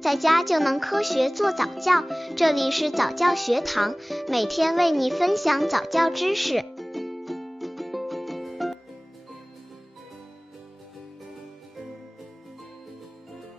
在家就能科学做早教。这里是早教学堂，每天为你分享早教知识。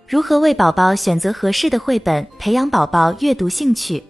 如何为宝宝选择合适的绘本，培养宝宝阅读兴趣？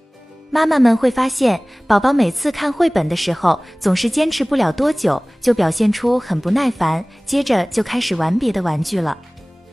妈妈们会发现，宝宝每次看绘本的时候，总是坚持不了多久，就表现出很不耐烦，接着就开始玩别的玩具了。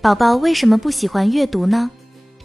宝宝为什么不喜欢阅读呢？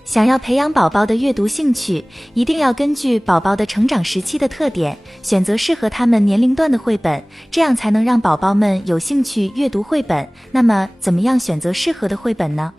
想要培养宝宝的阅读兴趣，一定要根据宝宝的成长时期的特点，选择适合他们年龄段的绘本，这样才能让宝宝们有兴趣阅读绘本。那么，怎么样选择适合的绘本呢？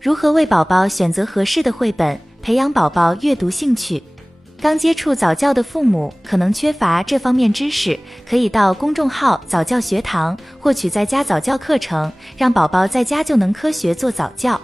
如何为宝宝选择合适的绘本，培养宝宝阅读兴趣？刚接触早教的父母可能缺乏这方面知识，可以到公众号早教学堂获取在家早教课程，让宝宝在家就能科学做早教。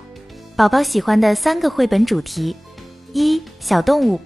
宝宝喜欢的三个绘本主题：一、小动物。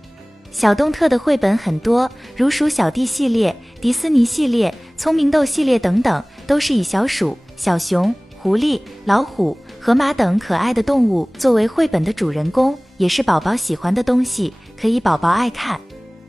小动特的绘本很多，如鼠小弟系列、迪士尼系列、聪明豆系列等等，都是以小鼠、小熊、狐狸、老虎、河马等可爱的动物作为绘本的主人公，也是宝宝喜欢的东西。可以宝宝爱看。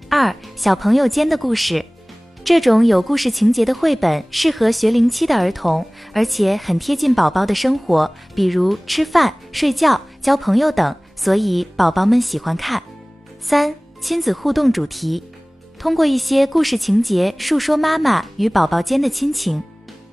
二小朋友间的故事，这种有故事情节的绘本适合学龄期的儿童，而且很贴近宝宝的生活，比如吃饭、睡觉、交朋友等，所以宝宝们喜欢看。三亲子互动主题，通过一些故事情节述说妈妈与宝宝间的亲情。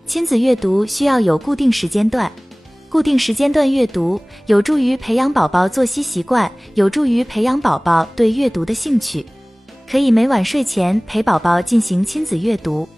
亲子阅读需要有固定时间段。固定时间段阅读有助于培养宝宝作息习惯，有助于培养宝宝对阅读的兴趣。可以每晚睡前陪宝宝进行亲子阅读。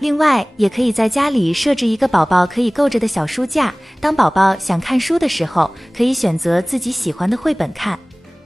另外，也可以在家里设置一个宝宝可以够着的小书架，当宝宝想看书的时候，可以选择自己喜欢的绘本看。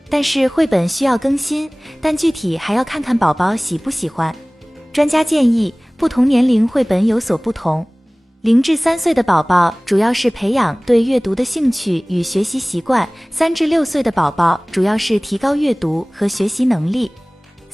但是绘本需要更新，但具体还要看看宝宝喜不喜欢。专家建议，不同年龄绘本有所不同。零至三岁的宝宝主要是培养对阅读的兴趣与学习习惯，三至六岁的宝宝主要是提高阅读和学习能力，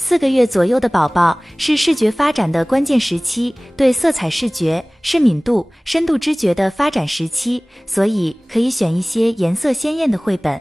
四个月左右的宝宝是视觉发展的关键时期，对色彩视觉、视敏度、深度知觉的发展时期，所以可以选一些颜色鲜艳的绘本。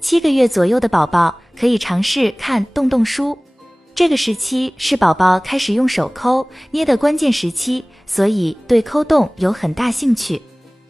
七个月左右的宝宝可以尝试看洞洞书。这个时期是宝宝开始用手抠捏的关键时期，所以对抠洞有很大兴趣。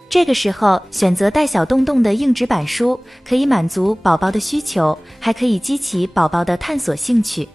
这个时候选择带小洞洞的硬纸板书，可以满足宝宝的需求，还可以激起宝宝的探索兴趣。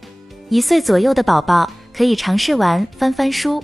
一岁左右的宝宝可以尝试玩翻翻书，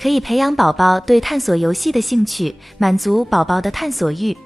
可以培养宝宝对探索游戏的兴趣，满足宝宝的探索欲。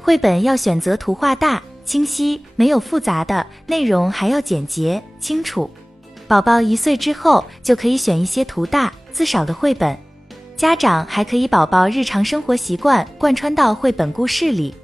绘本要选择图画大、清晰，没有复杂的内容，还要简洁清楚。宝宝一岁之后就可以选一些图大字少的绘本，家长还可以宝宝日常生活习惯贯穿到绘本故事里。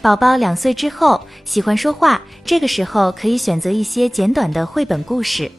宝宝两岁之后喜欢说话，这个时候可以选择一些简短的绘本故事，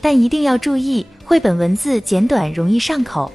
但一定要注意绘本文字简短容易上口。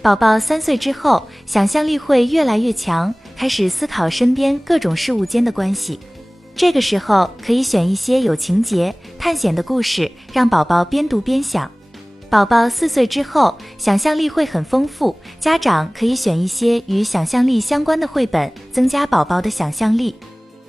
宝宝三岁之后想象力会越来越强，开始思考身边各种事物间的关系。这个时候可以选一些有情节、探险的故事，让宝宝边读边想。宝宝四岁之后，想象力会很丰富，家长可以选一些与想象力相关的绘本，增加宝宝的想象力。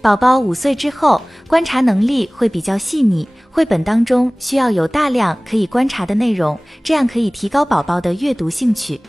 宝宝五岁之后，观察能力会比较细腻，绘本当中需要有大量可以观察的内容，这样可以提高宝宝的阅读兴趣。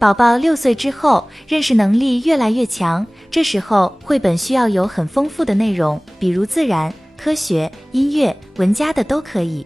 宝宝六岁之后，认识能力越来越强，这时候绘本需要有很丰富的内容，比如自然、科学、音乐、文家的都可以。